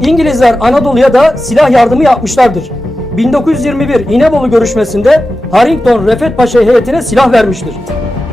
İngilizler Anadolu'ya da silah yardımı yapmışlardır. 1921 İnebolu görüşmesinde Harrington Refet Paşa heyetine silah vermiştir.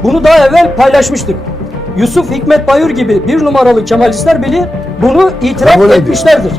Bunu daha evvel paylaşmıştık. Yusuf Hikmet Bayur gibi bir numaralı Kemalistler bile bunu itiraf Kabul etmişlerdir.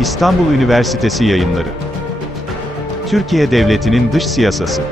İstanbul Üniversitesi Yayınları Türkiye Devleti'nin Dış Siyasası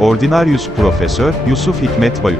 Ordinarius Profesör Yusuf Hikmet Bayur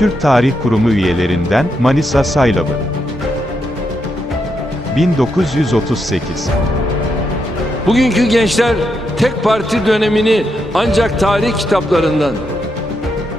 Türk Tarih Kurumu üyelerinden Manisa Saylavı 1938 Bugünkü gençler tek parti dönemini ancak tarih kitaplarından,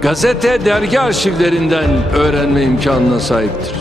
gazete, dergi arşivlerinden öğrenme imkanına sahiptir.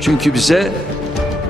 Çünkü bize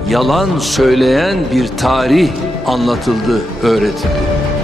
yalan söyleyen bir tarih anlatıldı, öğretildi.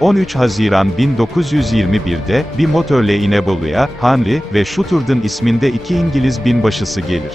...13 Haziran 1921'de bir motorla İnebolu'ya, Henry ve Shooter'dın isminde iki İngiliz binbaşısı gelir.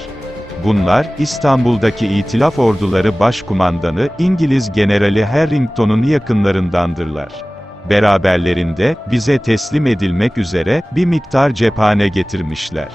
Bunlar, İstanbul'daki İtilaf Orduları Başkumandanı, İngiliz Generali Harrington'un yakınlarındandırlar. Beraberlerinde, bize teslim edilmek üzere, bir miktar cephane getirmişler.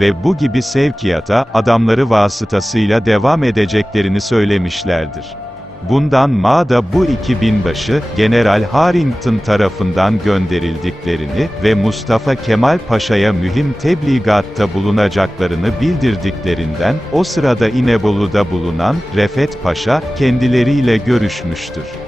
Ve bu gibi sevkiyata, adamları vasıtasıyla devam edeceklerini söylemişlerdir. Bundan ma'da bu iki binbaşı, General Harrington tarafından gönderildiklerini ve Mustafa Kemal Paşa'ya mühim tebligatta bulunacaklarını bildirdiklerinden, o sırada İnebolu'da bulunan, Refet Paşa, kendileriyle görüşmüştür.